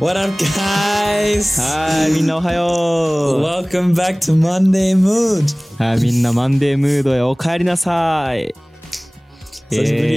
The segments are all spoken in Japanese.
What up, guys? はい、みんなおはよ Welcome back to Monday Mood. う。はい、みんなマンデームードへお帰りなさい。久しぶり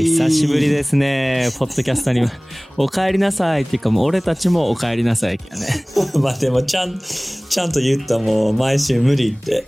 えー久しぶりですね。ポッドキャストにも お帰りなさいっていうかもう俺たちもお帰りなさいやね。まあでもちゃん、ちゃんと言ったもう毎週無理って。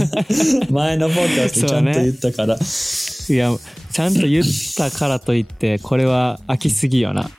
前のポッドキャストちゃんと言ったから。いや、ちゃんと言ったからといって、これは飽きすぎよな。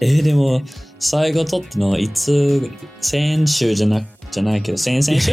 えーでも最後撮ったのはいつ先週じゃなじゃないけど先々週？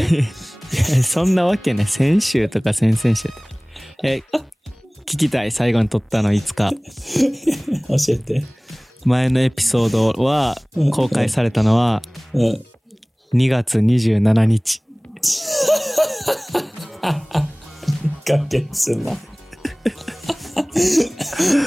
そんなわけね。先週とか先々週って。え、聞きたい。最後に撮ったのいつか。教えて。前のエピソードは公開されたのはうん。2月27日。ヶ月な。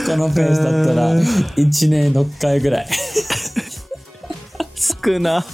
このペースだったら1年6回ぐらい。少な。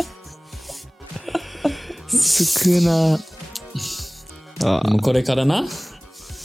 少な。あもうこれからな？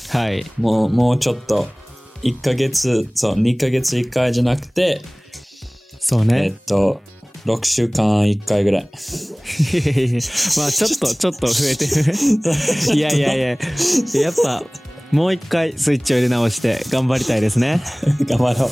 はい。もう、もうちょっと、1ヶ月、そう、2ヶ月1回じゃなくて、えそうね。っと、6週間1回ぐらい。まあちょっと、ちょっと増えてる。いやいやいや、やっぱ、もう一回スイッチを入れ直して頑張りたいですね。頑張ろう。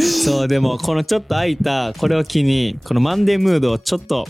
そう、でも、このちょっと空いた、これを機に、このマンデームードをちょっと、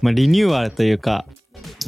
まあ、リニューアルというか、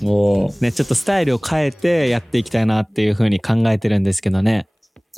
おーね、ちょっとスタイルを変えてやっていきたいなっていうふうに考えてるんですけどね。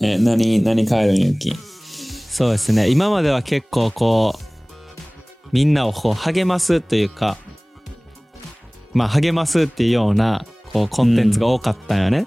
え、何、何帰るんゆきそうですね。今までは結構こう、みんなをこう励ますというか、まあ励ますっていうような、こう、コンテンツが多かったんよね。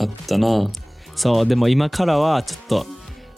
あったな。そう、でも今からはちょっと、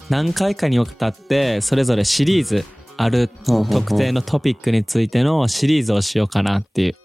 何回かにわたって、それぞれシリーズ、ある特定のトピックについてのシリーズをしようかなっていう。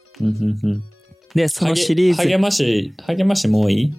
で、そのシリーズ、励まし、励ましもういい？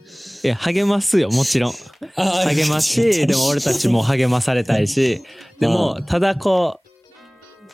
いや励ますよ、もちろん。あ励ますし、でも俺たちも励まされたいし、でも、ただこう、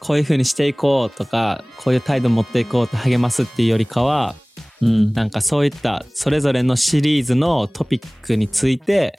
こういう風にしていこうとか、こういう態度持っていこうって励ますっていうよりかは、うん。なんかそういったそれぞれのシリーズのトピックについて、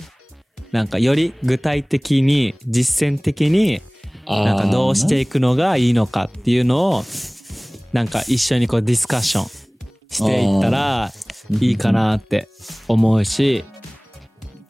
なんかより具体的に、実践的に、なんかどうしていくのがいいのかっていうのを、なんか一緒にこうディスカッションしていったらいいかなって思うし、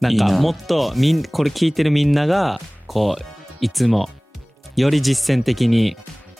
なんかもっとみん、これ聞いてるみんなが、こう、いつもより実践的に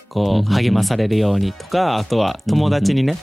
こう励まされるようにとか、あとは友達にね、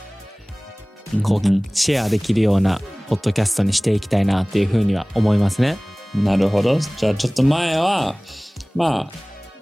こうんうシェアできるようなポッドキャストにしていきたいなっていうふうには思いますね。なるほど。じゃあちょっと前は、ま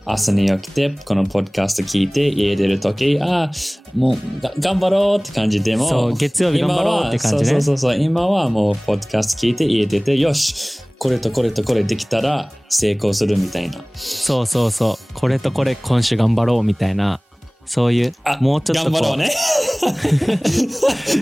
あ、朝に起きて、このポッドキャスト聞いて、家出るとき、ああ、もうが頑張ろうって感じでも、そう月曜日頑張ろうって感じねそうそうそう、今はもう、ポッドキャスト聞いて、家出て、よし、これとこれとこれできたら成功するみたいな。そうそうそう。これとこれ今週頑張ろうみたいな、そういうあ、もうちょっとこう頑張ろうね。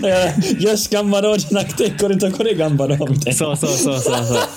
だから、よし、頑張ろうじゃなくて、これとこれ頑張ろうみたいな。そうそうそうそうそう。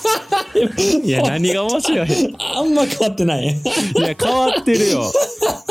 いや、何が面白いいあんま変わってない。や、変わってるよ。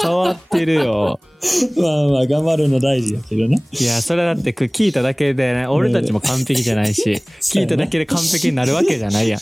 変わってるよ。まあまあ、頑張るの大事やけどね。いや、それだって聞いただけでね、俺たちも完璧じゃないし、聞いただけで完璧になるわけじゃないやん。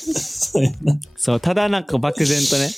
そうただなんか漠然とね、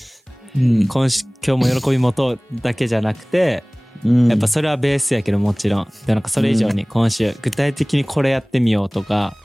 うん。今週、今日も喜び持とうだけじゃなくて、うんやっぱそれはベースやけどもちろん。で、なんかそれ以上に今週、具体的にこれやってみようとか、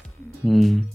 うん。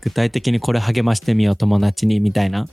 具体的にこれ励ましてみよう友達にみたいなっ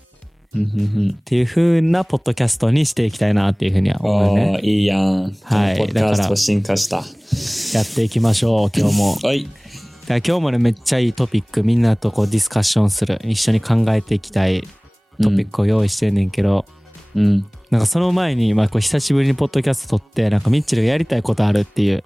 ていう風なポッドキャストにしていきたいなっていう風にはうん。思うね。いいやん。はいポッドキャスト進化した。やっていきましょう、今日も。はい。今日もね、めっちゃいいトピック、みんなとこうディスカッションする、一緒に考えていきたいトピックを用意してんねんけど、うん。なんかその前に、まあこう久しぶりにポッドキャスト撮って、なんかミッチェルがやりたいことあるっていう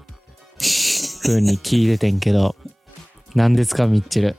風に聞いててんけど、何ですか、ミッチェル？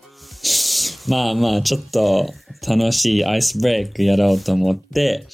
まあまあ、ちょっと楽しいアイスブレイクやろうと思って、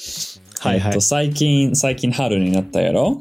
はいはいえっと、最近、最近春になったやろ？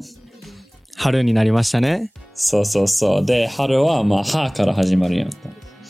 春になりましたね。そうそうそう。で、春はまあ、歯から始まるやんか。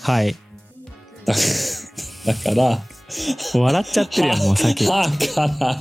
はい。だだから、笑っちゃってるやん、もう先。歯から、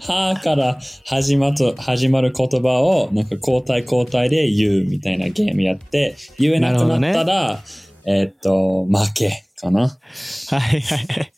歯から始まる始まる言葉を、なんか交代交代で言うみたいなゲームやって、言えなくなったら、えーっと、負けかな。はいはいはい。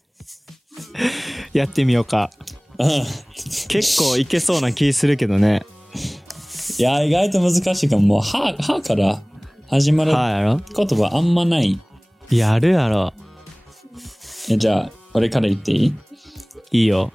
やってみようか。結構いけそうな気するけどね。いや、意外と難しいかも。もう、は、はから始まる言葉あんまない。やるやろ。えじゃあ、俺から言っていい？いいよ。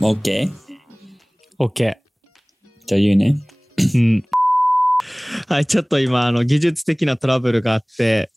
オッケー OK。じゃあ言うね。うん。はい、ちょっと今、あの、技術的なトラブルがあって、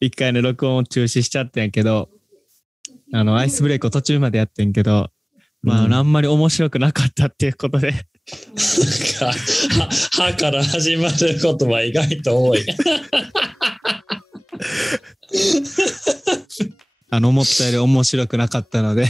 一回ね、録音を中止しちゃってんけど、あの、アイスブレイクを途中までやってんけど、まあ、うんあんまり面白くなかったっていうことで、は、はから始まる言葉意外と多い。あの、思ったより面白くなかったので、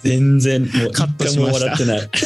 全然、もうカットしま笑ってない。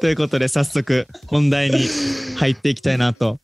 ということで、早速、本題に入っていきたいなと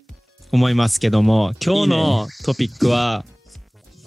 思いますけども、今日のトピックは、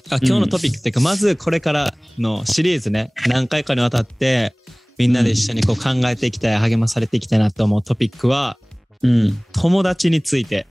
あ今日のトピックっていうか、まずこれからのシリーズね、何回かにわたって、みんなで一緒にこう考えていきたい、励まされていきたいなと思うトピックは、うん。友達について。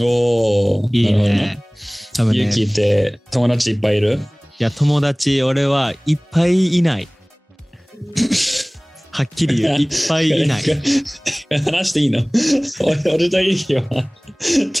おお。いいね。多分ね、ユキいって友達いっぱいいる？や、友達、俺はいっぱいいない。はっきり言う、いっぱいいない。話していいの？俺俺とユキは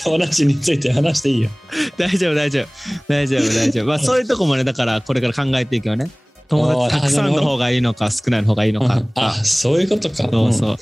友達について話していいよ。大丈夫、大丈夫。大丈夫、大丈夫。まあ、そういうとこもね、だから、これから考えていくよね。友達たくさんの方がいいのか、少ないの方がいいのか。あ、そういうことか。そうそう。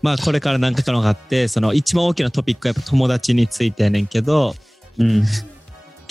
まあ、これから何回かのがあって、その一番大きなトピックはやっぱ友達についてやねんけど、うん。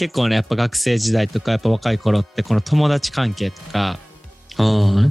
うん。結構ね、やっぱ学生時代とか、やっぱ若い頃って、この友達関係とか、あ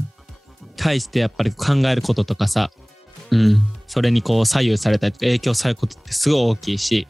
対してやっぱり考えることとかさ、うん。それにこう左右されたりとか影響されることってすごい大きいし、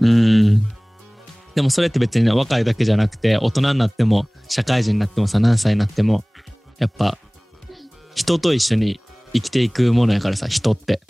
うん。でもそれって別にね若いだけじゃなくて、大人になっても、社会人になってもさ、何歳になっても、やっぱ、人と一緒に生きていくものやからさ、人って。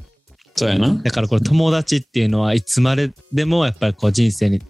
そうやな。だからこれ友達っていうのはいつまででもやっぱりこう人生にね、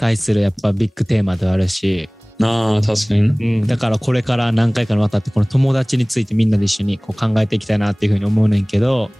対するやっぱビッグテーマではあるし、ああ、確かに。うん、だからこれから何回かにわたってこの友達についてみんなで一緒にこう考えていきたいなっていうふうに思うねんけど、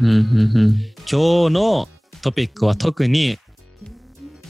うん、うん、今日のトピックは特に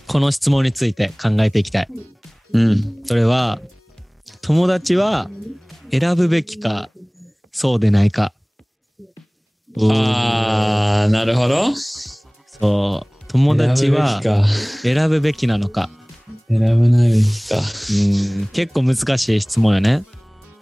この質問について考えていきたい。うん。うん。それは、友達は選ぶべきか、そうでないか。ああ、なるほど。そう。友達は選ぶべきなのか。選ぶないべきか。うん、結構難しい質問よね。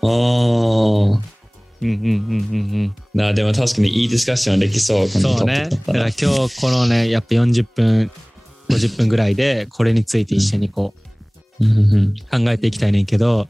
おー。うんうんうんうんなでも確かにいいディスカッションできそう、そうね。だから今日このね、やっぱ40分、50分ぐらいでこれについて一緒にこううんうん考えていきたいねんけど、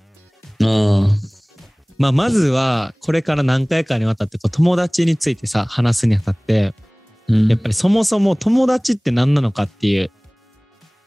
うん。あまあまずはこれから何回かにわたってこう友達についてさ、話すにあたって、ーうんやっぱりそもそも友達って何なのかっていう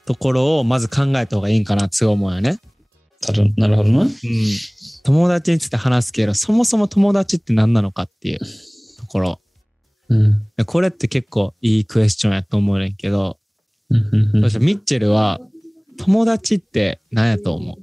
ところをまず考えた方がいいんかなって思うよね。なるほどな。うん。友達について話すけど、そもそも友達って何なのかっていうところ。うん。これって結構いいクエスチョンやと思うねんけど、そしてミッチェルは友達って何やと思う？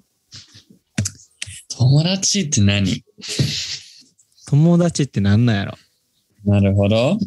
友達って何？友達って何なんやろ？なるほど。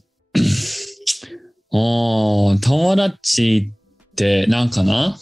おー友達ってなんかな、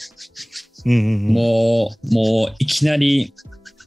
うんうんうん。もう、もういきなり、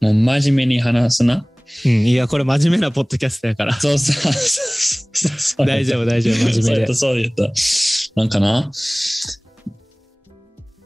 もう真面目に話すな。うん、いや、これ真面目なポッドキャストやから。そうそう。大丈夫、大丈夫、真面目で。そう言った、そう言った。なんかな？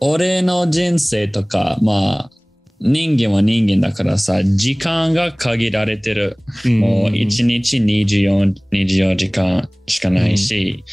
俺の人生とか、まあ、人間は人間だからさ、時間が限られてる。もう1日24、24時間しかないし、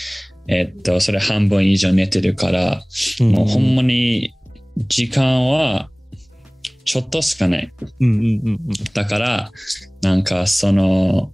えっと、それ半分以上寝てるから、もうほんまに時間はちょっとしかない。うんうんうんうん。だから、なんかその、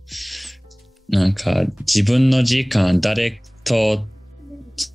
なんか自分の時間誰と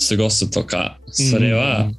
過ごすとか、それは、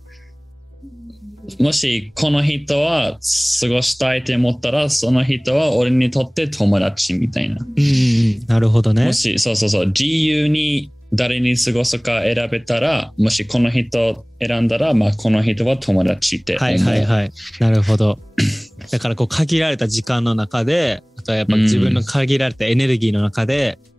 もしこの人は過ごしたいと思ったら、その人は俺にとって友達みたいな。うん。なるほどねも。し、そうそうそう、自由に誰に過ごすか選べたら、もしこの人選んだら、まあこの人は友達って。はいはいはい。なるほど。だからこう限られた時間の中で、あとはやっぱ自分の限られたエネルギーの中で、うん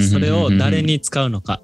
それを誰に使うのか、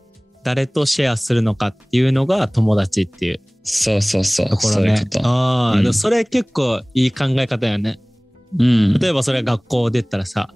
誰とシェアするのかっていうのが友達っていう。そうそうそう。ところ。ああ、うん。それ結構いい考え方よね。うん。例えばそれが学校で言ったらさ、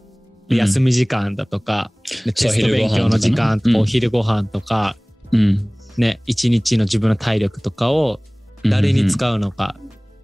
うん。休み時間だとか、でテそうスト勉強の時間とか、お昼ご飯とか、うん。ね、一日の自分の体力とかを誰に使うのか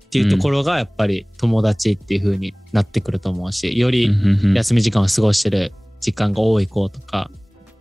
っていうところがやっぱり友達っていう風になってくると思うし、ようん。りうん。休み時間を過ごしてる時間が多い子とか、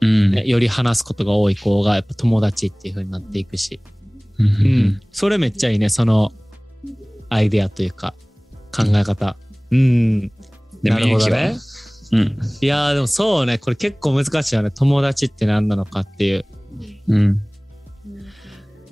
うんね、より話すことが多い子がやっぱ友達っていう風になっていくし、うんううんん、それめっちゃいいね、そのアイデアというか考え方。うん、でなるほどね。うん。いやーでもそうね、これ結構難しいよね。友達って何なのかっていう。うん。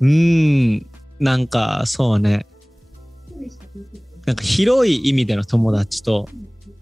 うーん、なんかそうね。なんか広い意味での友達と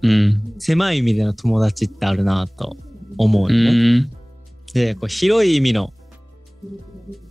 うん。狭い意味での友達ってあるなと思ううよね。ん。で、こう広い意味の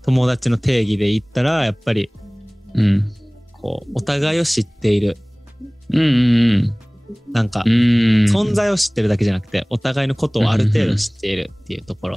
友達の定義で言ったら、やっぱりうん。こうお互いを知っている。うん。うん。なんかうん。存在を知ってるだけじゃなくて、お互いのことをある程度知っているっていうところ。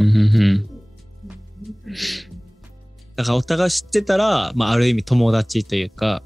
だからお互い知ってたら、まあある意味友達というか。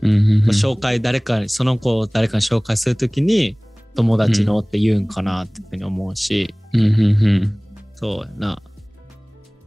紹介誰かにその子を誰かに紹介するときに友達のって言うんかなっていうふうに思うし、うん。うん。そうやな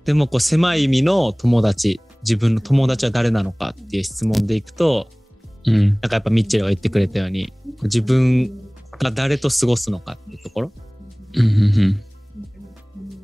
でもこう狭い意味の友達自分の友達は誰なのかっていう質問でいくとうん。なんかやっぱミッチェルが言ってくれたように自分が誰と過ごすのかっていうところうん。うん。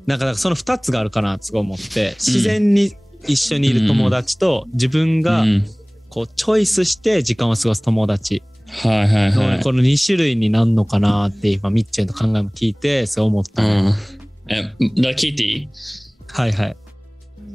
なんかだからその2つがあるかなってすごい思って自然に一緒にいる友達と自分がうん。こうチョイスして時間を過ごす友達はいはいはい。この2種類になんのかなって今ミッチェルの考えも聞いてそう思った、うん。え、だ聞いていい？はいはい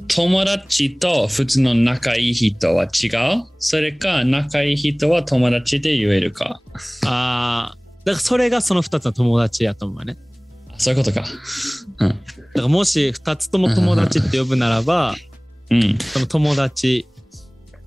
友達と普通の仲いい人は違う？それか仲いい人は友達で言えるか？あーだからそれがその2つの友達やと思うねそういうことか。うん。だからもし2つとも友達って呼ぶならばうん。その友達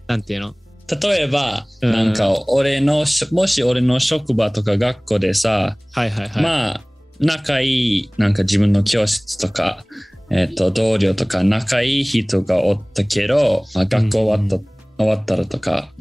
なんていうの？例えば、うん。なんか俺のし、もし俺の職場とか学校でさ、はいはいはい、まあ、仲いい、なんか自分の教室とか、えっ、と、同僚とか仲いい人がおったけど、まあ、学校終わった、うん終わったらとか、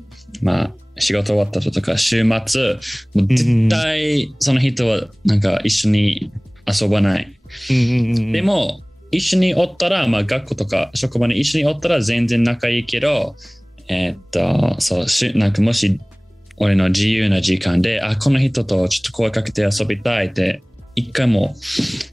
まあ、仕事終わったらとか、週末、もう絶対その人はなんか一緒に遊ばない。でも、一緒におったら、まあ、学校とか職場に一緒におったら全然仲いいけど、えーっと、そう、しなんかもし俺の自由な時間で、あ、この人とちょっと声かけて遊びたいって、一回も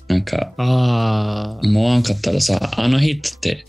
なんかああ思わんかったらさ、あの人って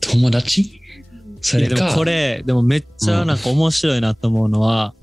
友達？それか。でもこれでもめっちゃなんか面白いなと思うのは、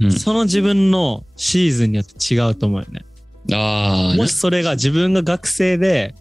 うん、その自分のシーズンによって違うと思うよね。ああ、もしそれが自分が学生で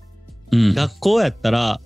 うん、学校やったら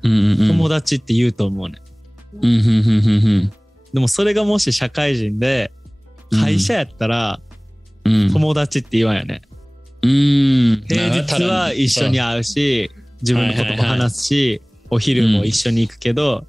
友達って言うと思うね、でもそれがもし社会人で会社やったら友達って言わんよね、うん。平日は一緒に会うし自分のことも話すし、お昼も一緒に行くけど、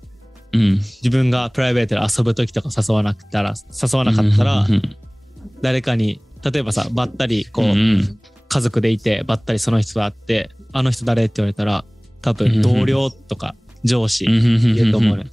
うん。自分がプライベートで遊ぶ時とか誘わなくたら誘わなかったら誰かに例えばさばったりこう、うんうん。家族でいてばったりその人と会ってあの人誰って言われたら多分同僚とか上司言うと思うね、い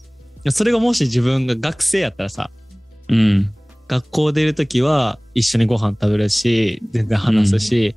やそれがもし自分が学生やったらさうん。学校でいる時は一緒にご飯食べるし全然話すし、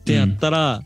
ってやったら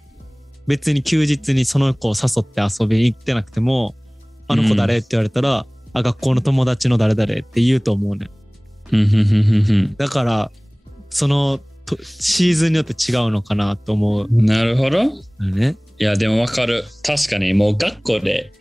別に休日にその子を誘って遊びに行ってなくても「あの子誰?」って言われたら「あ学校の友達の誰々」って言うと思うねうん。うん。うん。うん。だからそのとシーズンによって違うのかなと思ううん。なるほど。いねや、でもわかる。確かに、もう学校で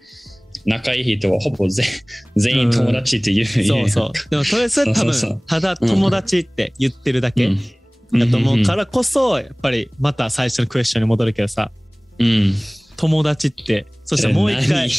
仲いい人はほぼ全 全員友達って言う。そうそう。でもそれそれ多分ただ友達って言ってるだけうん。だと思うからこそやっぱりまた最初のクエスチョンに戻るけどさうん。友達ってそしてもう一回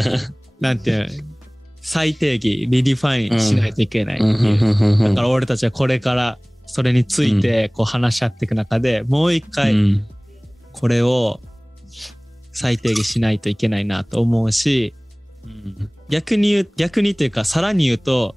なんていうの？再定義 redefine しないといけないだから俺たちはこれからそれについてこう話し合っていく中で、もう一回これを再定義しないといけないなと思うし逆に言う逆にというかさらに言うと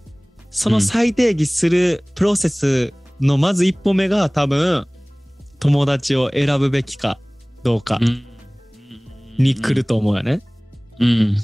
その再定義するプロセスのまず一歩目が多分友達を選ぶべきかどうかに来ると思うよね。うん。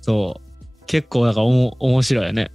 そう結構なんかおも面白いよね。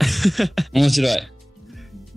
面白い。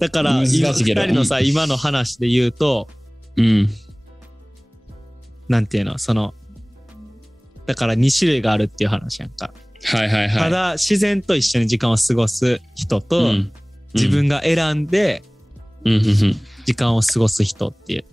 だから、今けど二人のさ、今の話で言うと、うん。なんていうの、その、だから2種類があるっていう話やんか。はいはいはい。ただ、自然と一緒に時間を過ごす人と、うん、自分が選んでうん、うん時間を過ごす人っていう。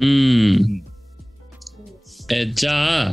うん。うんうんえ、じゃあ、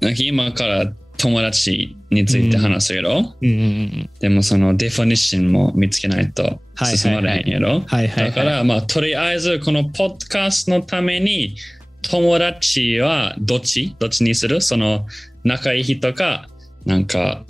なんか今から友達について話すやろ、うんうんうん。でもそのデフィニッションも見つけないとはい進まれへんやろ、はいはい、はい。だから、まあ、とりあえずこのポッドキャストのために友達はどっち？どっちにする？その仲いい人か、なんか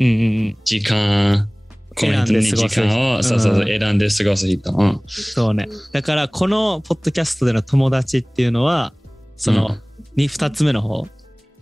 うんうんうん。時間、この人に時間を、選んで過ごす人そうそうそううん選んで過ごす人。うん。そうね。だから、このポッドキャストでの友達っていうのは、その、うんつ目の方。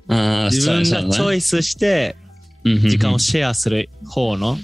ああ、自分がチョイスして時間をシェアする方の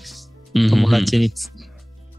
友達につ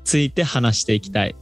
ついて話していきたい。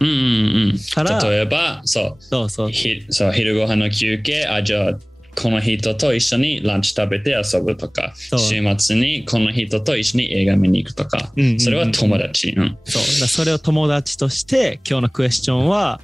うんうんうん。から、例えば、そう、そうそう。ひそう昼ご飯の休憩、あ、じゃあ、この人と一緒にランチ食べて遊ぶとか、週末にこの人と一緒に映画見に行くとか、うんうんうんそれは友達。うん。そう。それを友達として、今日のクエスチョンは、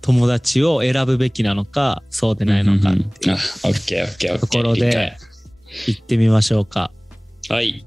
友達を選ぶべきなのか、そうでないのかっていあ、うオッケーオッケーオッケー。ところで、行ってみましょうか。はい。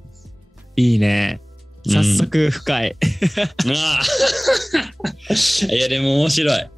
いいね。早速深い。ああいや、でも面白い。うん。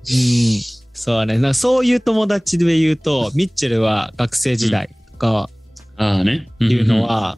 そうね。なそういう友達で言うと、ミッチェルは学生時代とかああね。っいうの、は、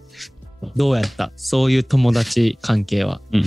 どうやった？そういう友達関係は。うん。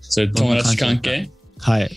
それ友達関係？はい。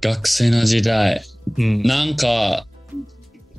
学生の時代。うん。なんか、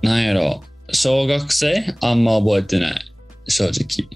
なんやろ、小学生？あんま覚えてない。正直。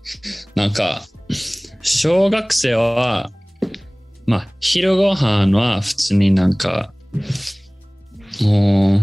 なんか、小学生は、まあ、昼ご飯は普通になんか、もう、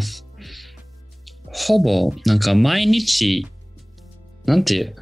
ほぼ、なんか毎日、なんていう、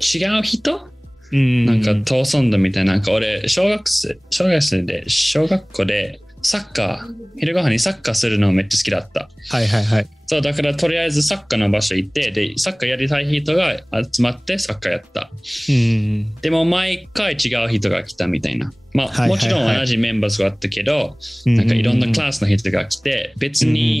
違う人？うん。なんか、トーソンドみたいな、なんか俺、小学生、小学生で、小学校で、サッカー、昼ご飯にサッカーするのめっちゃ好きだった。はいはいはい。そう、だからとりあえずサッカーの場所行って、で、サッカーやりたい人が集まってサッカーやった。うん。でも毎回違う人が来たみたいな。まあ、はいはいはいもちろん同じメンバーズがあったけど、なんかいろんなクラスの人が来て、別に、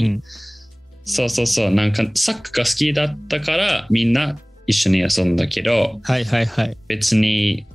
うんうんそうそうそう、なんかサッカーが好きだったからみんな一緒に遊んだけど、はいはいはい。別に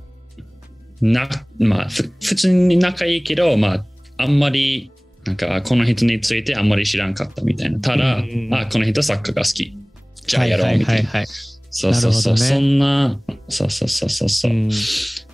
な、まあ、ふ普通に仲いいけど、まあ、あんまり、なんか、この人についてあんまり知らんかったみたいな。ただ、うんうんうんあ、この人サッカーが好き。じゃあやろうみたいな。はいはいはいはいそうそうそう。ねそんな、そうそうそうそうそう。うん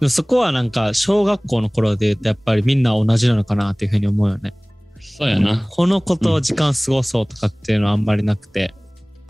そこはなんか小学校の頃で言うとやっぱりみんな同じなのかなっていうふうに思うよね。そうやな。この子と時間過ごそうとかっていうのはあんまりなくて、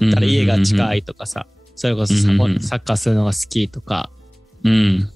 だから家が近いとかさ、それこそサッカーするのが好きとか、うん。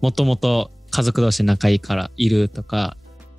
もともと家族同士仲いいからいるとか、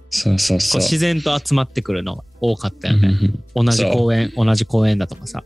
そうそうこそうう。自然と集まってくるのが多かったうんよね。うん同じ公園、同じ公園だとかさ。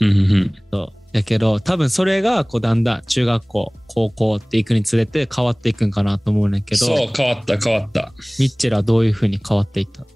うんうんそう。やけど、多分それがこうだんだん中学校、高校っていくにつれて変わっていくんかなと思うんだけど、そう、変わった変わった。ミッチェルはどういうふうに変わっていった？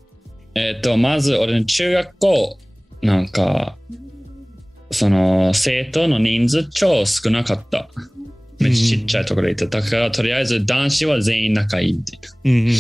えっ、と、まず俺の中学校、なんか、その生徒の人数超少なかった。めっちゃちっちゃいところにいた。だから、とりあえず男子は全員仲いいみたいな。うんうんうんうん。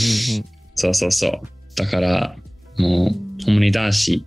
そうそうそう。だから、もう、ほんまに男子、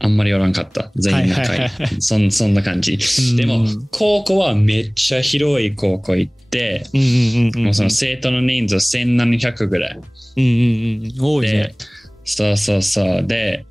あんまりおらんかった。全員仲いい。はいはいはいそんそんな感じ。でも、高校はめっちゃ広い高校行って。もうその生徒の人数1700ぐらい。うんうんうん。多いねで。、そうそうそう。で、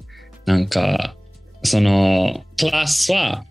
なんか、その、クラスは、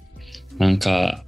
なんか、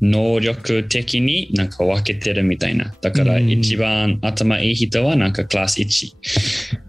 能力的になんか分けてるみたいな。だからうん一番頭いい人はなんかクラス1。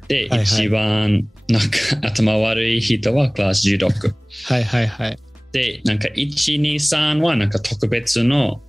で、はいはい一番なんか頭悪い人はクラス16。はいはいはい。で、なんか1、2、3はなんか特別の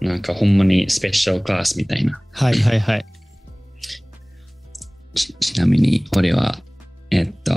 なんかほんまにスペシャルクラスみたいな。はいはいはい。ちちなみに俺は、えっと、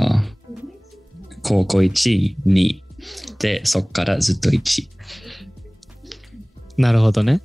高校1、2で、そっからずっと1。なるほどね。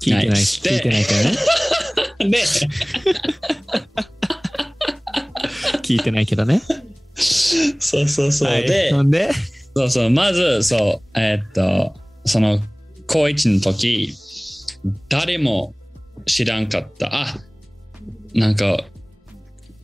聞いてない、はい聞いてないけどね。で、聞いてないけどね。そうそうそう。はいで、で、そうそう、まず、そう、えっと、その、高1の時、誰も知らんかった。あ、なんか、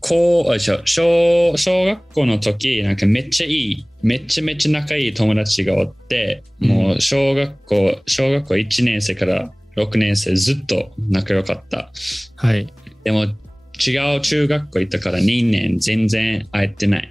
こう、あ小小小学校の時、なんかめっちゃいい、めっちゃめっちゃ仲いい友達がおって、もう小学校、小学校1年生から6年生ずっと仲良かった。はい。でも違う中学校行ったから2年全然会えてない。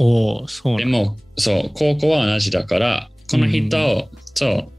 おおそうでも、そう、高校は同じだから、この人を、そ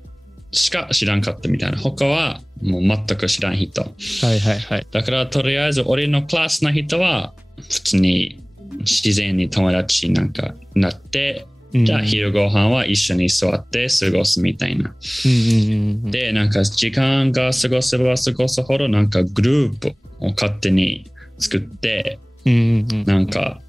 う、しか知らんかったみたいな。他はもう全く知らん人。はいはいはい。だから、とりあえず俺のクラスの人は、普通に自然に友達になんかなって、じゃあ昼ご飯は一緒に座って過ごすみたいな。うんうんうんうん。で、なんか時間が過ごせば過ごすほど、なんかグループを勝手に作って、うんうんうん。なんか、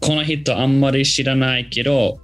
この人あんまり知らないけど、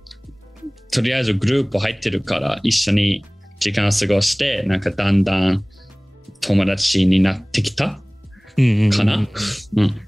とりあえずグループ入ってるから一緒に時間過ごして、なんかだんだん友達になってきたうんうんうんかな、うん、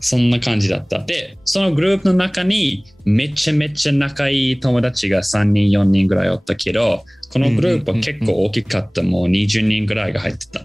そんな感じだった。で、そのグループの中にめちゃめちゃ仲いい友達が3人、4人ぐらいおったけど、このグループは結構大きかった。もう20人ぐらいが入ってた。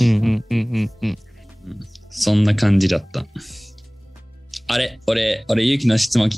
うんうんうん。そんな感じだった。あれ？俺、俺、ゆうきの質問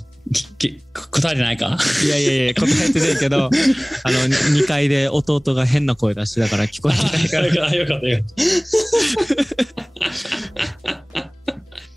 答えてないか？いやいやいや、答えてないけど、あの、2階で弟が変な声出してたから聞こえてないから。よかったよ。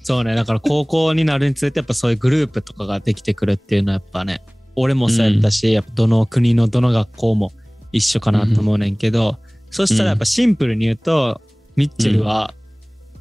そうね、だから高校になるにつれてやっぱそういうグループとかができてくるっていうのはやっぱね、俺もそうやったし、やっぱどの国のどの学校も一緒かなと思うねんけど、そしたらやっぱシンプルに言うと、ミッチェルは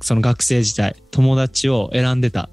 その学生時代、友達を選んでた。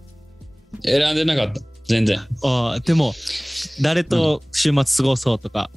選んでなかった。全然。あーでも、誰と週末過ごそうとか、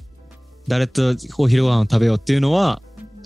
誰とお昼ご飯を食べようっていうのは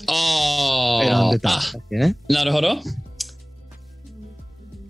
ああ。選んでたあわけね。なるほど。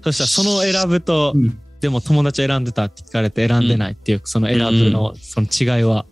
そしたらその選ぶと、うんでも友達選んでたって聞かれて選んでないっていう、その選ぶの、その違いは。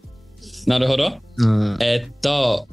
なるほど。うん。えっと、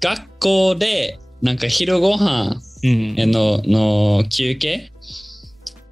学校で、なんか昼ご飯うん。のの休憩、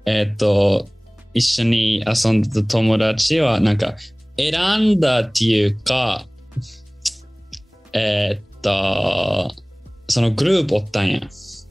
えっと、一緒に遊んでた友達は、なんか、選んだっていうか、えっと、そのグループおったんや。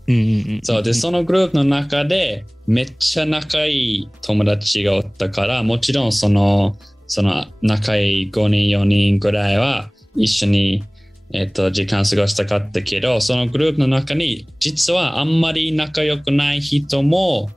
うんうんうん。そうで、そのグループの中でめっちゃ仲いい友達がおったから、もちろんその、その仲いい5人、4人ぐらいは一緒に、えっと、時間過ごしたかったけど、そのグループの中に実はあんまり仲良くない人も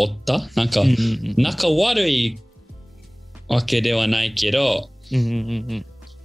おった？なんか仲悪いわけではないけど、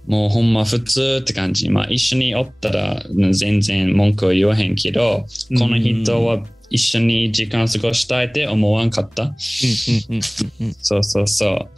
もうほんま普通って感じ。まあ一緒におったらうん全然文句は言わへんけど、うんこの人は一緒に時間過ごしたいって思わんかった？そうそうそう。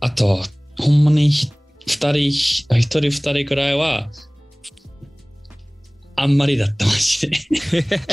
あと、ほんまにひ二人、ひ一人二人くらいは、あんまりだった、で。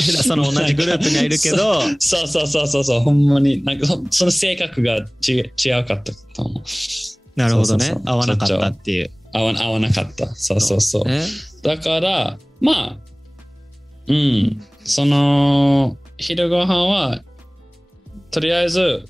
その同じグループにはいるけど、そうそうそうそうそう、ほんまに、なんかそその性格が違違うかったと思う。なるほどねそうそうそう合わなかったっていう。合わ合わなかった。そうそうそう。ねだから、まあ、うん、その、昼ご飯は、とりあえず、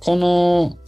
この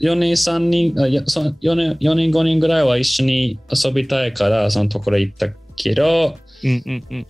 4人、3人、あいやその 4, 人4人、5人ぐらいは一緒に遊びたいから、そのところ行ったけど、うんうんうん。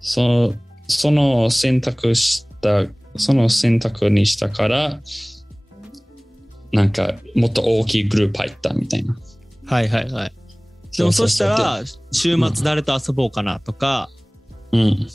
そのその選択した、その選択にしたから、なんか、もっと大きいグループ入ったみたいな。はいはいはい。でもそしたううら、週末誰と遊ぼうかなとか、でうん。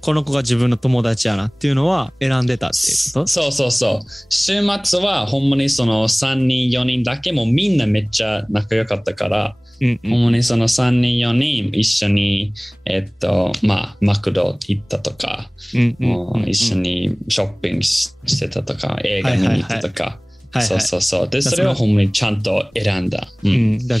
この子が自分の友達やなっていうのは選んでたっていうこと？そうそうそう。週末はほんまにその3人、4人だけもうみんなめっちゃ仲良かったから、うんうん。ほんまにその3人、4人一緒に、えっと、まあ、マクド行ったとか、うんうんもう一緒にショッピングししてたとか、映画見に行ったとか、はいはいそうそうそう。で、それをほんまにちゃんと選んだ。う。うん。ん、だ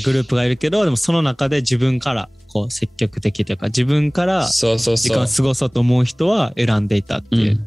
グループがいるけどでもその中で自分からこう積極的というか自分からそうそうそう。時間を。過ごそうと思う人は選んでいたっていう、うん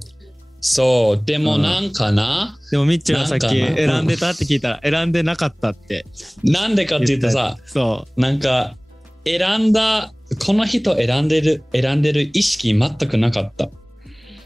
そう、でもうんなんかな、でもミッチェはさっきなんかな選んでたって聞いたら選んでなかったってなんでかって言うとさ、そなんか選んだこの人選んでる選んでる意識全くなかった、う、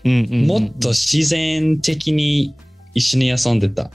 うんうんうんもっと自然的に一緒に遊んでた、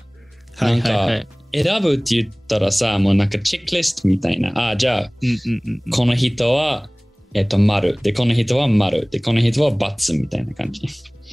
はいはいはい選ぶって言ったらさ、もうなんかチェックリストみたいな。あ、じゃあ、うんうんうんうん。この人は、えっと、丸。で、この人は丸。で、この人は×みたいな感じ。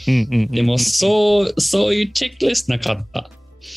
うんうんうんうんでも、そう、そういうチェックリストなかった。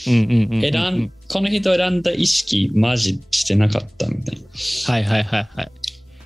うんうんうんうん選ん、この人選んだ意識、マジしてなかったみたいはいはいはいはい。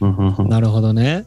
な。なるほどね。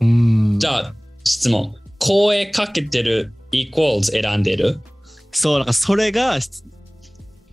うん。じゃあ、質問。声かけてる equals 選んでる？そう、なんかそれがし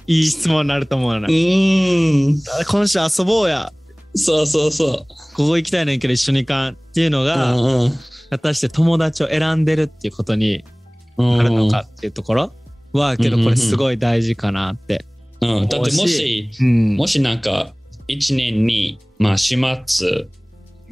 いい質問になると思うようん。今週遊ぼうや。そうそうそここ行きたいねんけど一緒に行かんっていうのう。が、うん果たして友達を選んでるっていうことにうんなるのかっていうところは、けどこれすごい大事かなって。うん、だってもし、うん。もしなんか、1年に、まあ、始末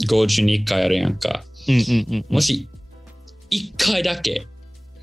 52回あるやんか。うんうんうん。もし、1回だけ、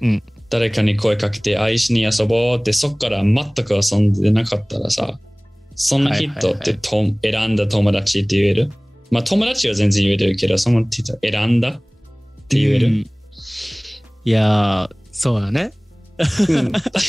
うん誰かに声かけて、あ、一緒に遊ぼうって、そっから全く遊んでなかったらさ、その人ってと、選んだ友達って言える？まあ、友達は全然言えるけど、その人選んだ？って言える、うん。いやー、そうだね。うん。だから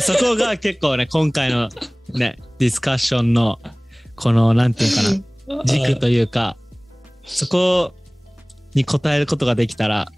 そこが結構ね、今回のね、ディスカッションの、この、なんていうかな、軸というか、そこに答えることができたら、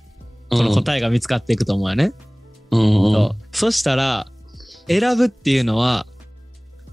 この答えが見つかっていくと思うよね。うん。う。んそしたら、選ぶっていうのは、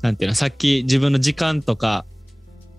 なんていうの、さっき自分の時間とか、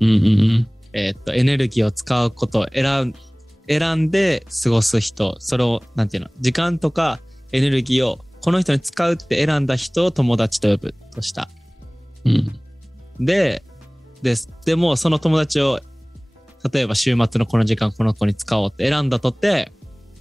うんうん。えーっと、エネルギーを使うことを選ん選んで過ごす人、それを、なんていうの、時間とかエネルギーをこの人に使うって選んだ人を友達と呼ぶとした。うんで、です。でも、その友達を、例えば週末のこの時間この子に使おうって選んだとって、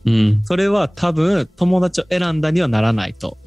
うんそれは多分友達を選んだにはならないと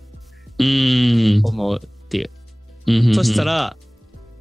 思うっていう。うんそしたら、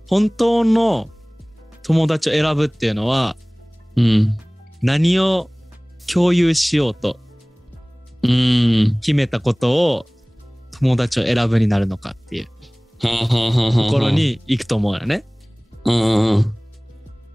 本当の友達を選ぶっていうのは、うん何を共有しようとうん決めたことを友達を選ぶになるのかっていうところに行くと思うよね。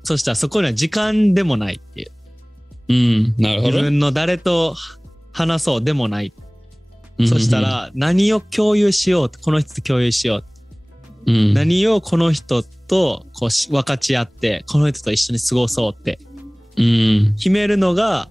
そしたらそこには時間でもないっていう。うんなるほど自分の誰と話そうでもない。そしたら何を共有しようこの人と共有しよう。うん何をこの人とこうし分かち合ってこの人と一緒に過ごそうってうん決めるのが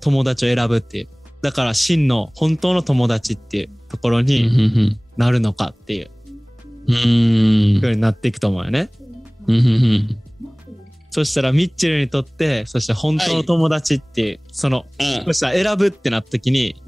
友達を選ぶっていう。だから真の本当の友達っていうところうんになるのかっていううん。風になっていくと思うよね。うんうんそしたらミッチェルにとって、そして本当の友達っていう、その、うん。そしたら選ぶってなった時に、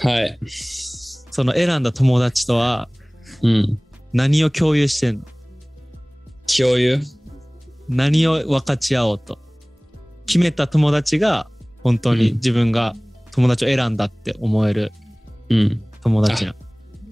はい。その選んだ友達とはうん。何を共有してんの？共有？何を分かち合おうと？決めた友達が本当にうん自分が友達を選んだって思えるうん友達なの。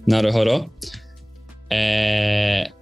なるほど。えー、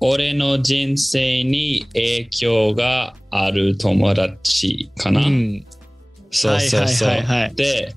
俺の人生に影響がある友達かな。うん。そうそうそう。はいはいはいはいで、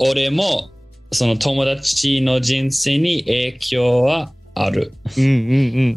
俺もその友達の人生に影響はある。うんうんうんう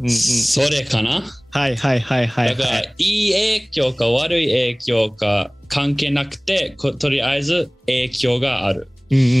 んうん。それかな？はいはいはいはいだから、はいい。い影響か悪い影響か関係なくて、ことりあえず影響がある。うんうんうんう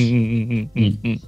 んうんうん。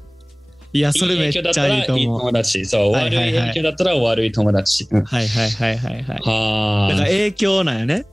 いや、それめっちゃいいといい思う。友達。そう、悪い影響だったら悪い友達。うんはいはいはいはいはい。はあ。だから影響なんよね。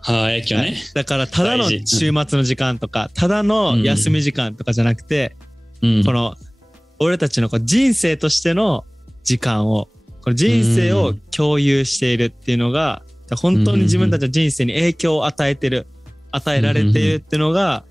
はあ、影響ね。だからただの週末の時間とか、ただの休み時間とかじゃなくて、うん。この俺たちのこう人生としての時間をこの人生を共有しているっていうのが本当に自分たちの人生に影響を与えてる与えられているっていうのが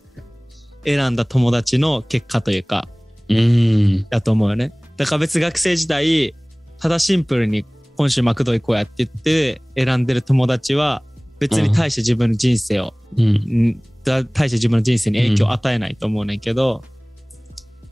選んだ友達の結果というかうん。だと思うよね。だから別に学生時代ただシンプルに今週マクド行こうやって言って選んでる友達は別に対して自分の人生をうん。ん。だ対して自分の人生に影響を与えないと思うねんけど、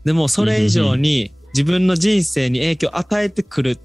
でもそれ以上に自分の人生に影響を与えてくる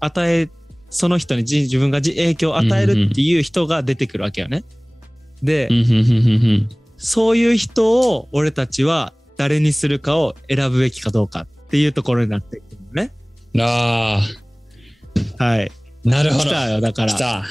与えその人にじ自分がじ影響を与えるっていう人が出てくるわけよね。で、うん。うん。そういう人を俺たちは誰にするかを選ぶべきかどうかっていうところになってくるのね。ああ、はい。なるほど。来たよだから来た。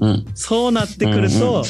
うん。そうなってくるうんうと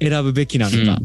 選ぶべきなのか、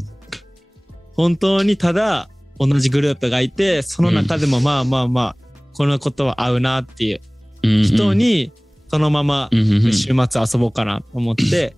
本当にただ同じグループがいてその中でもまあまあまあこのことは合うなっていううん人、にそのまま週末遊ぼうかなと思って、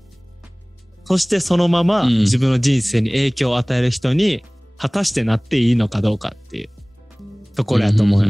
そしてそのままうん。自分の人生に影響を与える人に果たしてなっていいのかどうかっていうところやと思う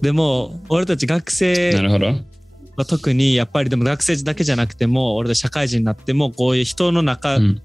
でも俺たち学な生。は特にやっぱりでも学生だけじゃなくても俺たち社会人になってもこういう人の中、うん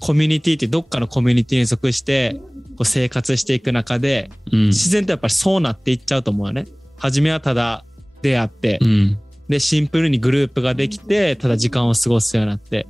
コミュニティってどっかのコミュニティに属してこう生活していく中でうん。自然とやっぱりそうなっていっちゃうと思うよね。初めはただ出会って、うん。でシンプルにグループができてただ時間を過ごすようになって。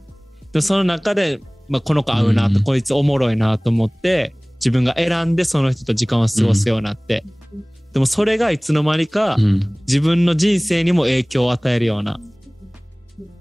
でその中で、まあ、この子合うなと、うん。こいつおもろいなと思って自分が選んでその人と時間を過ごすようになって、でもそれがいつの間にかうん。自分の人生にも影響を与えるような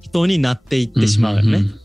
人になっていってしまうよね。うん。うん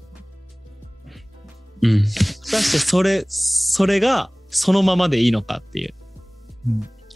果たしてそれそれがそのままでいいのかっていう。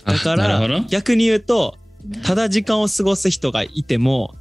だかあなるほらど。逆に言うとただ時間を過ごす人がいても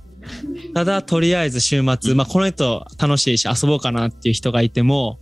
ただとりあえず週末、まあ、この人楽しいし遊ぼうかなっていう人がいても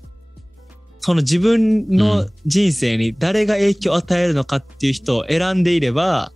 その自分の人生に誰が影響を与えるのかっていう人を選んでいれば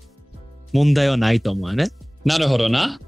問題はないと思うよね。なるほどな。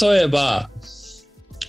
例えば、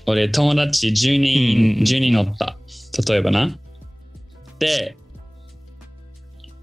俺友達10うんうん人、うん10人乗った。例えばな。で、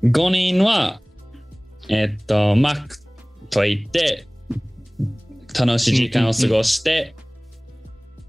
5人は、えっと、マックと言って、楽しい時間を過ごして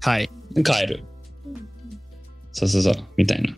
はい。帰る。そうそうそう、みたいな。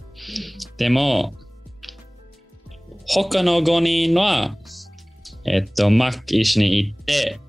でも、他の5人は、えっと、マック一緒に行って、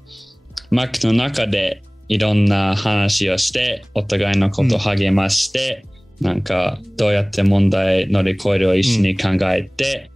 マックの中でいろんな話をして、お互いのことを励まして、なんか、どうやって問題乗り越えるを一緒に考えて、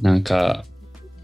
なんか、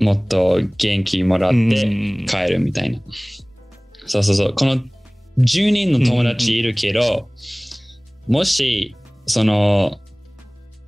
もっと元気もらっうん。て帰るみたいな。そうそうそう。この10人の友達いるけど、もし、その、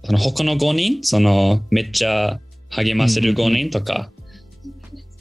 その他の5人、そのめっちゃ励ませる5人とか、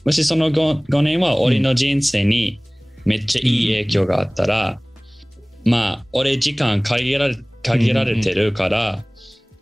もしその 5, 5人は俺の人生にめっちゃいい影響があったら、まあ、俺時間限られ限られてるから、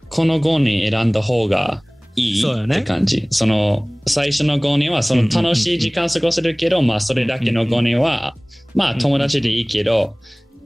この5人選んだ方がいいって感じ。その最初の5人はその楽しい時間過ごせるけど、まあそれだけの5人は、まあ友達でいいけど、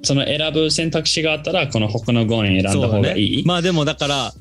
その選ぶ選択肢があったら、この他の5人選んだ方がいい。まあでもだから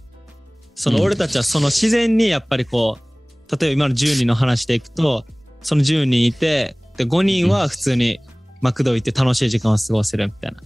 そのうん。俺たちはその自然にやっぱりこう例えば今の10人の話でいくとその10人いてで5人は普通にマクド行って楽しい時間を過ごせるみたいな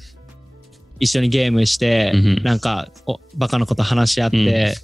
一緒にゲームしてうん。うんなんかおバカなこと話し合って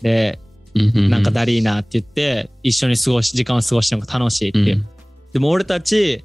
でうん。うんうん。なんかだりーなって言って一緒に過ごし時間を過ごしてるのが楽しいっていう。でも俺たち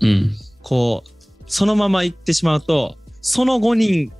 うん。こうそのまま行ってしまうとその5人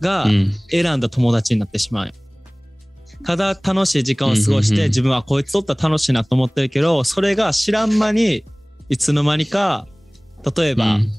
がうん。選んだ友達になってしまう。よ。ただ楽しい時間を過ごして自分はこいつとったら楽しいなと思ってるけどそれが知らん間にいつの間にか例えば、うん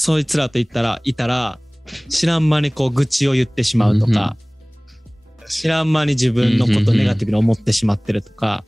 そいつらと言ったらいたら知らん間にこう愚痴を言ってしまうとか、知らん間に自分のことをネガティブに思ってしまってるとか、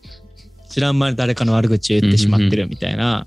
知らん間に誰かの悪口を言ってしまってるみたいな、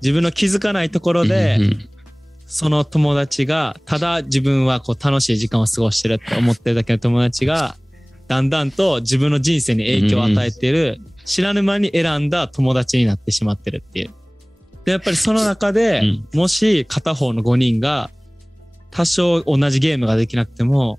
自分の気づかないところで、うんうんその友達がただ自分はこう楽しい時間を過ごしてるって思ってるだけの友達がだんだんと自分の人生に影響を与えている知らぬ間に選んだ友達になってしまってるっていう。でやっぱりその中で、もし片方の5人が多少同じゲームができなくても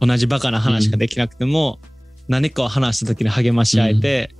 同じバカな話ができなくても、何かを話した時に励まし合えて、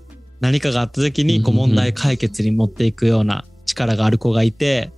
何かがあった時にこう問題解決に持っていくような力がある子がいて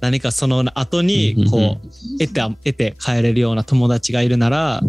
何かその後にこう得て得て帰れるような友達がいるなら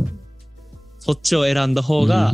そっちを選んだ方が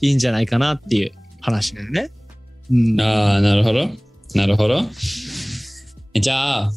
いいんじゃないかなっていう話だよね。うん、ああ、なるほど。なるほど。じゃあ、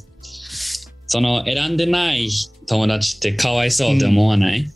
その選んでない友達ってかわいそうって思わない、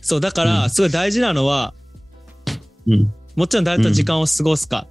そうだかうん。らすごい大事なのはうん、もちろん誰と時間を過ごすか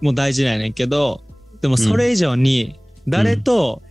も大事なんやねんけどでもそれ以上に誰と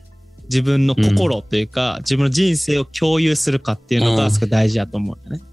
自分の心というか自分の人生を共有するかっていうのうん。がすごい大事だと思うんだね。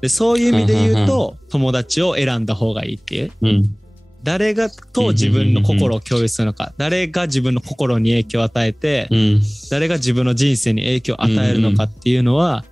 でそういう意味で言うと友達を選んだ方がいいっていう。うん。誰がと自分の心を共有するのか。誰が自分の心に影響を与えてうん。誰が自分の人生に影響を与えるのかっていうのは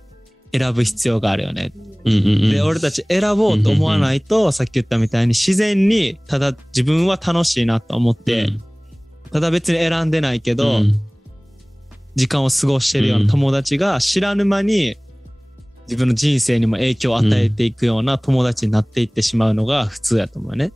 選ぶ必要があるよね。うんうんうん。で、俺たち選ぼうと思わないと、さっき言ったみたいに自然に、ただ自分は楽しいなと思って、ただ別に選んでないけど、うん。時間を過ごしてるような友達が知らぬ間に自分の人生にも影響を与えていくような友達になっていってしまうのが普通やと思うね。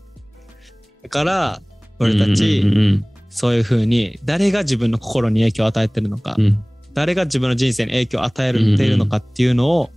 だから、俺たち、うんうんそういう風に誰が自分の心に影響を与えてるのか、うんうん誰が自分の人生に影響を与えているのかっていうのを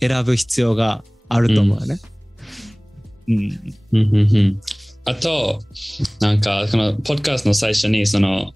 選ぶ必要があると思うよね。うん。うんうんうんあと、なんか、このポッドキャストの最初に、その、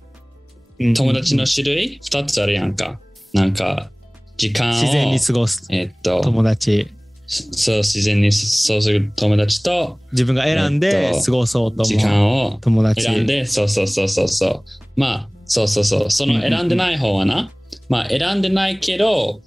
うん友達の種類2つあるやんか。なんか、時間を、自然に過ごすえっと、友達。そう、自然にそうする友達と、自分が選んえっとで過ごそうと時思う間を友達。選んで、そうそうそうそうそう。まあ、そうそうそう。その選んでない方はな、まあ、選んでないけど、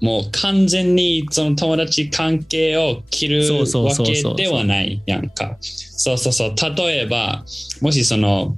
もう完全にその友達関係を切るわけではないやんか。そうそうそう。例えば、もしその、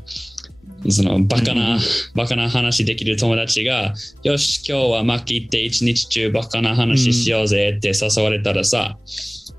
そのバカな、うんバカな話できる友達が、よし、今日はマッキー行って一日中バカな話しようぜって誘われたらさ、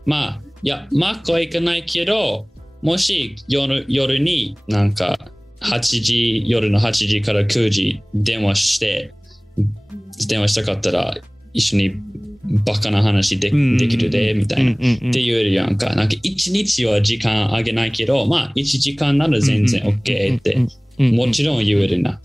まあ、いや、マックは行かないけど、もし夜夜になんか8時、夜の8時から9時電話して、電話したかったら一緒にバカな話で,、うんできるで、みたいな。って言えるやんか。なんか一日は時間あげないけど、まあ1時間なら全然 OK って、もちろん言えるな。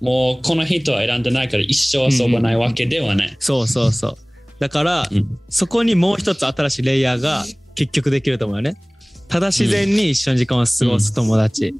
もうこの人は選んでないから一生遊ばないわけではない。そうそうそう。だから、うんそこにもう一つ新しいレイヤーが結局できると思うよね。ただ自然に一緒に時間を過ごす友達。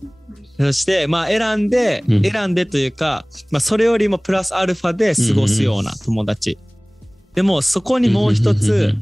そして、まあ選んで、うん選んでというか、まあそれよりもプラスアルファで過ごすような友達。でもそこにもう一つ、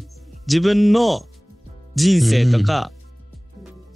自分の人生とか、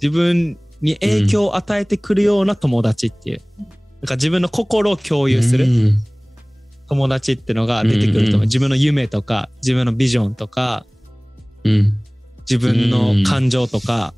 自分に影響を与えてくるような友達っていう。なんか自分の心を共有する。うん友達ってのが出てくると思う、うんうん自分の夢とか自分のビジョンとかうん自分の感情とか、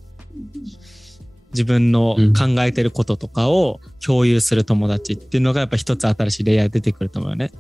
自分のうん考えてることとかを共有する友達っていうのがやっぱ一つ新しいレイヤー出てくると思うよね。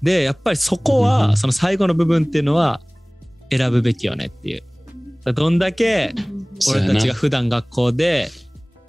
でやっぱりそこうんうんはその最後の部分っていうのは選ぶべきよねっていう。どんだけ俺たちが普段学校で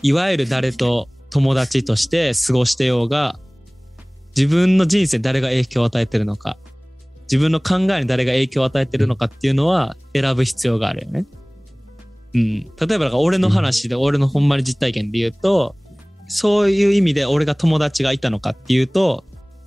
いわゆる誰と友達として過ごしてようが自分の人生に誰が影響を与えてるのか自分の考えに誰が影響を与えてるのかっていうのは選ぶ必要があるよね。うん、例えば俺の話で俺のほんまに実体験で言うとそういう意味で俺が友達がいたのかっていうと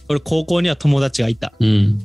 俺高校には友達がいた。うん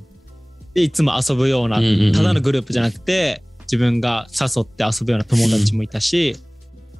でいつも遊ぶようなただのグループじゃなくて自分が誘って遊ぶような友達もいたし、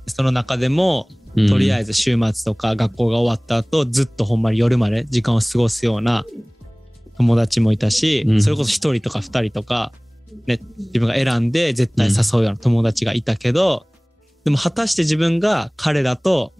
その中でもうん。とりあえず週末とか学校が終わった後ずっとほんまに夜まで時間を過ごすような友達もいたし、うん。それこそ一人とか二人とか、ね、自分が選んで絶対誘うような友達がいたけど、でも果たして自分が彼らと,、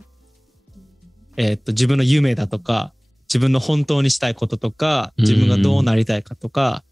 えーっと自分の夢だとか自分の本当にしたいこととか自分がどうなりたいかとか、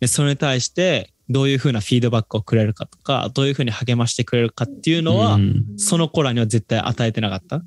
でそれに対してどういうふうなフィードバックをくれるかとかどういうふうに励ましてくれるかっていうのは、うん。その子らには絶対与えてなかった。う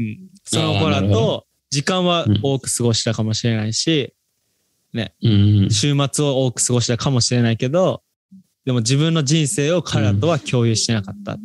ん。その子らと時間は多く過ごしたかもしれないし、うん。週末を多く過ごしたかもしれないけど、でも自分の人生を彼らとは共有してなかった。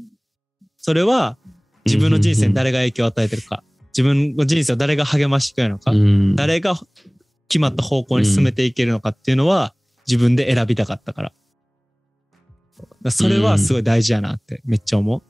それは自分の人生に誰が影響を与えてるか、自分の人生を誰が励ましてくれるのか、うん。誰が決まった方向に進めていけるのかっていうのは自分で選びたかったから。だからそれはすごい大事やなってめっちゃ思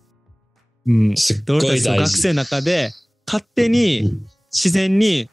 う。うん。すっごい大事。学生の中で勝手に自然に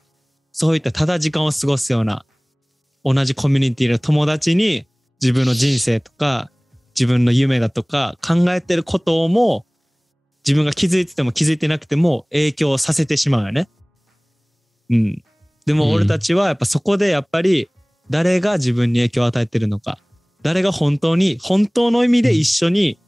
そういったただ時間を過ごすような同じコミュニティの友達に自分の人生とか自分の夢だとか考えてることをも自分が気づいてても気づいてなくても影響させてしまうよね。うん。でも俺たちはやっぱそこでやっぱり誰が自分に影響を与えてるのか。誰が本当に本当の意味で一緒に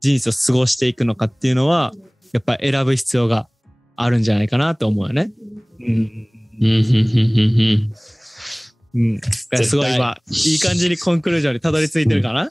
人生を過ごしていくのかっていうのはやっぱり選ぶ必要があるんじゃないかなと思うよね。うん。うん。うん。うん。うん。だからすごい今、いい感じにコンクルージョンにたどり着いてるかな、うん。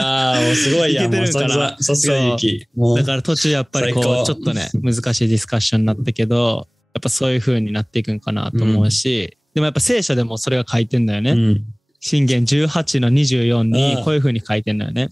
ああ、もうすごいやん。もうささすがゆき。だから途中やっぱりこう、ちょっとね、難しいディスカッションになったけど、やっぱそういう風になっていくん。かなと思うし、でもやっぱ聖書でもそれが書いてんだよね。うん信玄18の24にこういう風に書いてんのよね。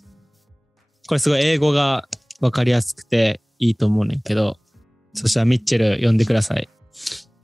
これすごい英語がわかりやすくていいと思うねんけど、そしたらミッチェル読んでください。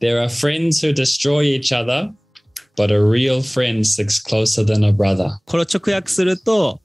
There are friends who destroy each other, but a real friend sticks closer than a brother. これを直訳すると、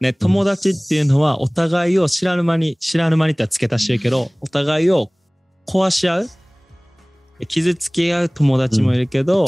ね、友達っていうのはお互いを知らぬ間に、知らぬ間にっては付け足してるけど、お互いを壊し合う傷つけ合う友達もいるけど、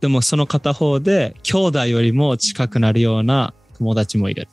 でもその片方で兄弟よりも近くなるような友達もいる。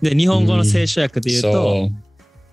で、日本語の聖書訳で言うと、So,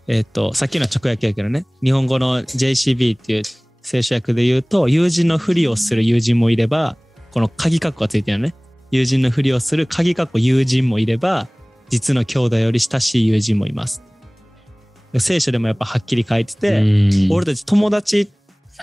えっ、と、さっきの直訳やけどね、日本語の JCB っていう聖書訳で言うと、友人のふりをする友人もいれば、この鍵括弧がついてるのね。友人のふりをする鍵括弧友人もいれば、実の兄弟より親しい友人もいます。聖書でもやっぱはっきり書いてて、mm, 俺たち友達、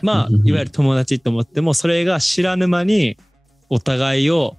まあうんうんう、んいわゆる友達と思っても、それが知らぬ間にお互いを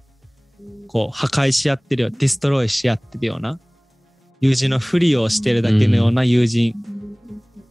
こう破壊し合ってるよ、ディストロイし合ってるような、友人のふりをしてるだけのような友人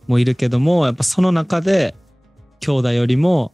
もいるけども、やっぱその中で兄弟よりも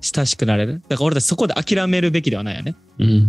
親しくなれる。だから俺たちそこで諦めるべきではないよね。mm,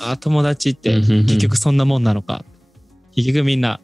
あ、友達ってうんうんうん結局そんなもんなのか。結局みんな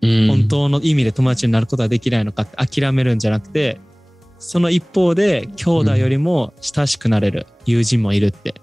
mm. 本当の意味で友達になることはできないのかって諦めるんじゃなくてその一方で兄弟よりも親しくなれる友人もいるって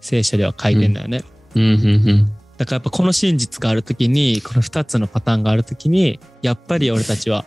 聖書では書いてんだよね、Mm, mm, mm. だからやっぱこの真実がある時にこの2つのパターンがある時にやっぱり俺たちは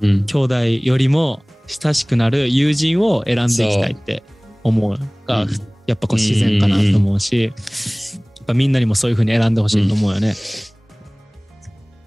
Mm. 兄弟よりも親しくなる友人を選んでいきたいって思うのがうんやっぱこう自然かなと思うしやっぱみんなにもそういうふうに選んでほしいと思うよね。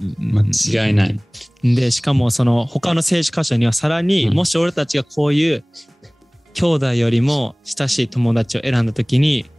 うん間違いない。でしかもその他の聖書箇所にはさらに、うんもし俺たちがこういう兄弟よりも親しい友達を選んだ時に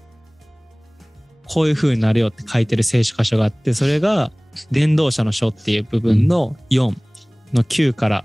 こういう風になるよって書いてる聖書箇所があってそれが伝道者の書っていう部分の4の9から、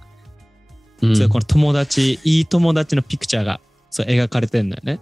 Mm. それこの友達いい友達のピクチャーがそう描かれてるんだよね。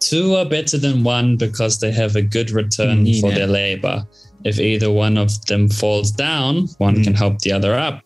Two are better than one because they have a good return Mm, for their labor. If either one of them falls down, one Mm. can help the other up.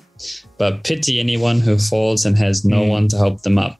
But pity anyone who falls and has no Mm. one to help them up.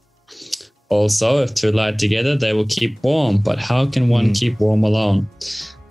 Also, if two lie together, they will keep warm. But how can one Mm. keep warm alone?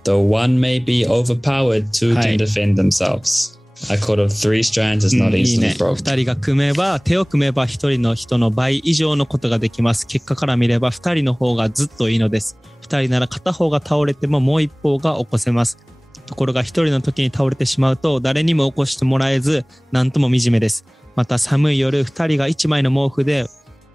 Though one may be overpowered, two can defend themselves. A cord of three strands is う not easily ね。broken. 二人が組めば、手を組めば一人の人の倍以上のことができます。結果から見れば二人の方がずっといいのです。二人なら片方が倒れてももう一方が起こせます。ところが一人の時に倒れてしまうと誰にも起こしてもらえず、なんとも惨めです。また寒い夜、二人が一枚の毛布で、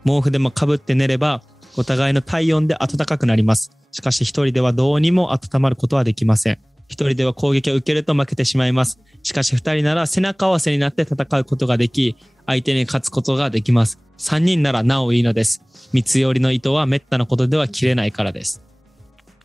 毛布でもかぶって寝れば、お互いの体温で暖かくなります。しかし一人ではどうにも温まることはできません。一人では攻撃を受けると負けてしまいます。しかし二人なら背中合わせになって戦うことができ、相手に勝つことができます。三人ならなおいいのです。三つ折りの糸は滅多なことでは切れないからです。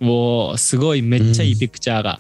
おー、すごいめっちゃいいピクチャーが、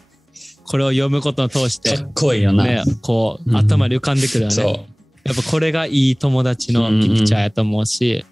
これを読むことを通して、かっこいいよな。ね、こう、うん頭で浮かんでくるよね。やっぱこれがいい友達のピクチャーやと思うし、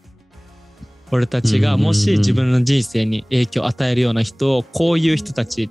俺たちがもし自分の人生に影響を与えるような人をこういう人たち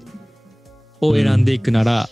を選んでいくなら、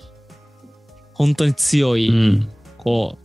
本当に強い、うん。こ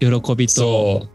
う喜びと。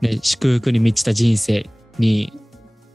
ね、祝福に満ちた人生に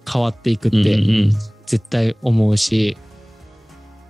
変わっていくっうんうてん絶対思うし、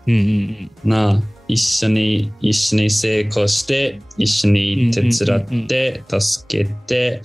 うんうんうんなあ一緒に一緒に成功して一緒に手伝って助けて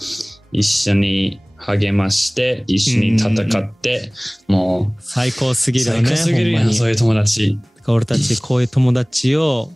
一緒に励まして一緒に戦っても最高すうぎるよね最高すぎるそういう友達。俺たちこういう友達を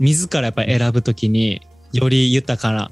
自らやっぱり選ぶときにより豊かな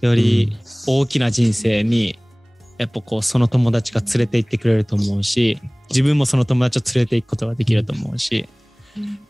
より大きな人生にやっぱこうその友達が連れて行ってくれると思うし自分もその友達を連れて行くことができると思うし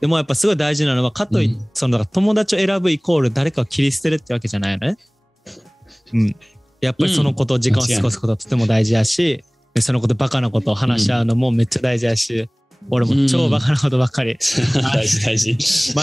でもやっぱすごい大事なのはかといって、うんその友達を選ぶイコール誰かを切り捨てるってわけじゃないよね。うん。やっぱりそのことを時間を過ごすことはとても大事やし、でそのことバカなことを話し合うのもめっちゃ大事やし、俺も超バカなことばっかり。大事大事ま、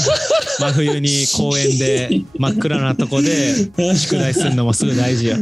真冬に公園で 真っ暗なとこで宿題するのもすぐ大事よ。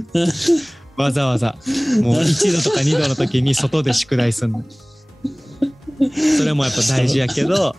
わざわざ。もう1度とか2度の時に外で宿題するの。それもやっぱ大事やけど、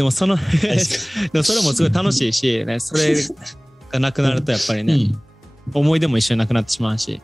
でもその、でもそれもすごい楽しいし、ね、それがなくなるとやっぱりね、うん。思い出も一緒になくなってしまうし。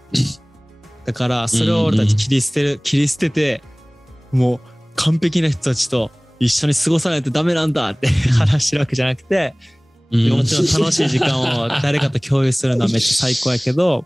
だから、それを俺たち切り捨てる、切り捨てて、もう完璧な人たちと一緒に過ごさないとダメなんだって 話してるわけじゃなくて、もちろん楽しい時間を誰かと共有するのはめっちゃ最高やけど、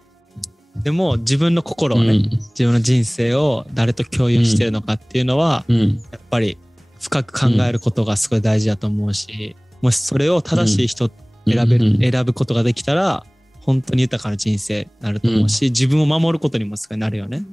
でも自分の心をね、うん。自分の人生を誰と共有してるのかっていうのは、うん。やっぱり深く考えることがすごい大事だと思うし、もしそれを正しい人選べる、うん選ぶことができたら本当に豊かな人生になると思うし、自分を守ることにもすごいなるよね。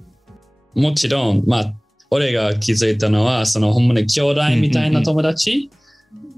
もちろん、まあ、俺が気づいたのは、そのほんまに兄弟みたいな友達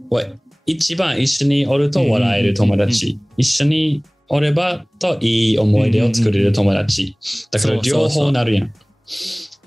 は一番一緒におると笑える友達、一緒におればといい思い出を作れる友達。だから両方なるやん。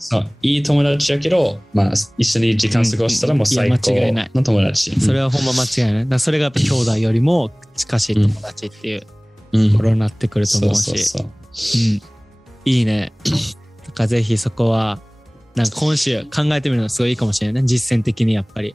そういい友達やけど、まあ、一緒に時間過ごしたらもう最高いや間違いないの友達。それはほんま間違いない。だそれがやっぱ兄弟よりも近しい友達っていううんところになってくると思うし。いいね。だからぜひそこは、なんか今週考えてみるのすごいいいかもしれないね。実践的にやっぱり。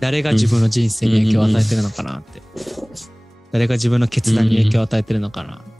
誰が自分の人生に影響を与えてるのかなって。誰が自分の決断に影響を与えてるのかなって。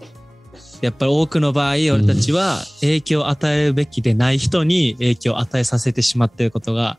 やっぱり多くの場合、俺たちは影響を与えるべきでない人に影響を与えさせてしまっていることが、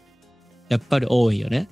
やっぱり多いよね。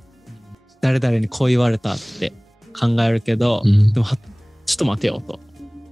誰々にこう言われたって考えるけど、うんでもはちょっと待てよと。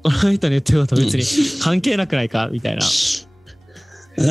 この人に言ってること別に関係なくないかみたいな。こ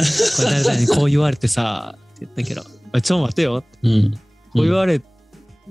れ誰々にこう言われてさ、って言ったけど、ちょっと待てよ。うんこう言われう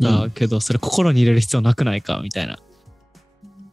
たけど、それ心に入れる必要なくないかみたいな。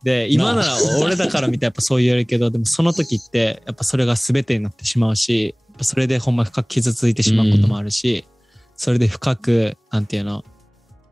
で、今なら俺だから見てやっぱそう言えるけど、でもその時ってやっぱそれが全てになってしまうし、やっぱそれでほんま深く傷ついてしまうこともあるし、それで深く、なんていうの、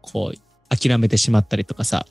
こう、諦めてしまったりとかさ、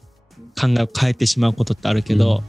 考えを変えてしまうことってあるけど、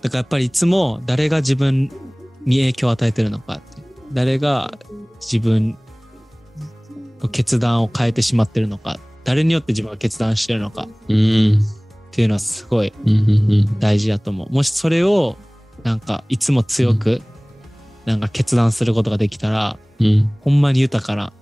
だからやっぱりいつも誰が自分に影響を与えてるのかって誰が自分の決断を変えてしまってるのか誰によって自分が決断してるのか。うんっていうのはすごいうんうん大事だと思う。もしそれをなんかいつも強くなんか決断することができたらうん。ほんまに豊かな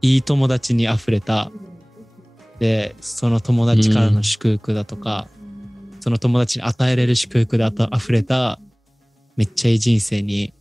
いい友達に溢れたでその友達からの祝福だとか、その友達に与えれる祝福であた溢れためっちゃいい人生に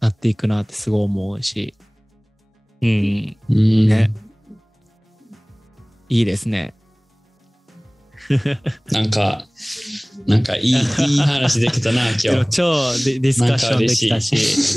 なっていくなってすごい思うし。うん。うん。ね。いいですね なんか、なんかいい、いい話できたな、今日。超ディディスカッションできたし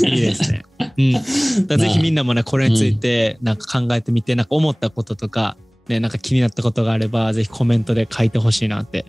い。いですね、うん、ぜひみんなもねこれについてなんか考えてみてなんか思ったこととかねなんか気になったことがあればぜひコメントで書いてほしいなって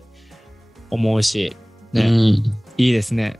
思うしね、うん。いいですね。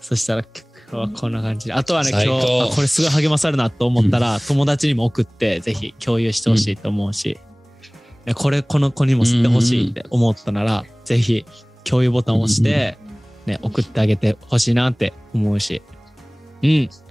そしたら今日はこんな感じで。あとはね今日あこれすごい励まされるなと思ったら、友達にも送ってぜひ共有してほしいと思うし、ねこれこの子にも知ってほしいって思ったなら、ぜひ共有ボタンを押して、ね、送ってあげてほしいなって思うし。うん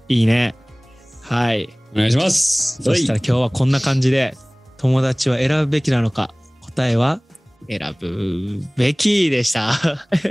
いいね。はい。お願いします。そしたら今日はこんな感じで友達は選ぶべきなのか答えは選ぶべきでした。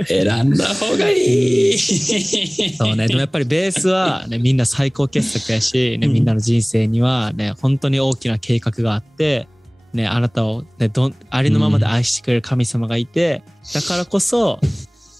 選んだ方がいい。そうね、でもやっぱりベースは、ね、みんな最高傑作やし、ね、みんなの人生には、ね、本当に大きな計画があって、ね、あなたを、ね、どんありのままで愛してくれる神様がいて、だからこそ、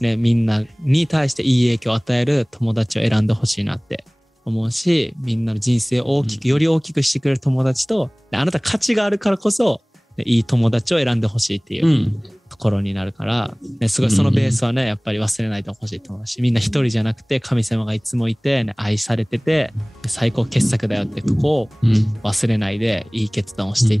ね、みんなに対していい影響を与える友達を選んでほしいなって思うしみんなの人生を大きく、より大きくしてくれる友達とであなた価値があるからこそ、ねいい友達を選んでほしいっていううんところになるから、ね、すごいそのベースはね、やっぱり忘れないでほしいと思うし、みんな一人じゃなくて神様がいつもいて、ね、愛されてて、最高傑作だよってとこをうん忘れないで、いい決断をしていっ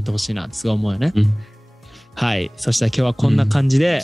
てほしいなってすごい思うよね。うんはい。そしたら今日はこんな感じで、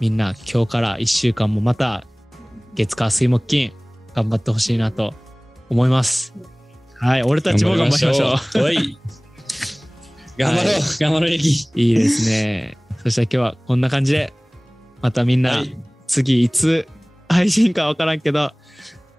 みんな今日から1週間もまた月火水木金頑張ってほしいなと思います。はい。俺たちも頑張りましょう。う。はい頑張ろう、頑張ろう。いいですね。そしたら今日はこんな感じで、またみんなはい。次いつ配信かわからんけど、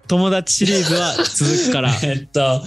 友達シリーズは続くから、えっと、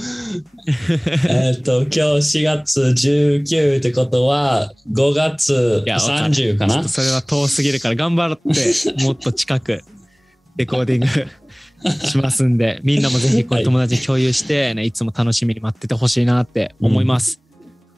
えっと、今日4月19ってことは、5月いやわかる30かな？それは遠すぎるから頑張ってもっと近くレコーディング しますんで、みんなもぜひこれはい。友達に共有して、ね、いつも楽しみに待っててほしいなって思います。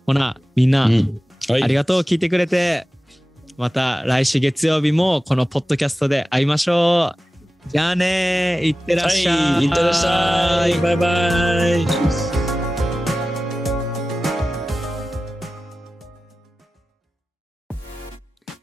ほな、みんな、うんはいありがとう、聞いてくれて。また来週月曜日もこのポッドキャストで会いましょう。じゃあねいってらっしゃい。はい、いってらっしゃい。バイバイ。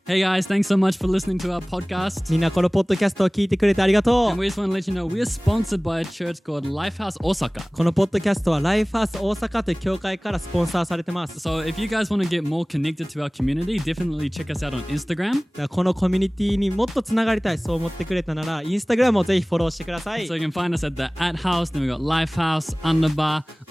Hey guys, thanks so much for listening to our podcast. みんなこのポッドキャストを聞いてくれてありがと And う we just want to let you know we are sponsored by a church called Lifehouse Osaka. このポッドキャストはライフハウス大阪という教会からスポンサーされてます。So if you guys want to get more connected to our community, definitely check us out on Instagram. このコミュニティにもっとつながりたい、そう思ってくれたなら、インスタグラムをぜひフォローしてください So。you can find us at the at house, then we got Lifehouse, underbar,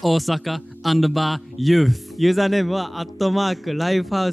Osaka, underbar, youth. ユーザーネームは、アットマーク、ライフハ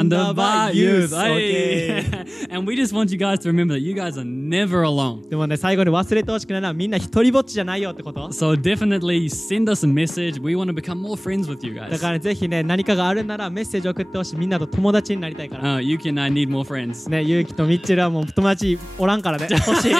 ウス、アンダーバー、大阪、アンダーバー、ユース。Hey. OK and we just want you guys to remember that you guys are never alone. でもね、最後に忘れてほしくないのは、みんな一人ぼっちじゃないよってこと。So definitely send us a message. We want to become more friends with you だ guys. からね、ぜひね、何かがあるならメッセージ送ってほしい。みんなと友達になりたいから。Uh, Yuki and I need more friends. ね、ゆうきとミッチェルはもう友達おらんからね。欲しい。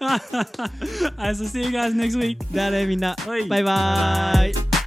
Alright, so see you guys next week. じゃあね、みんな。はいバイバーイ。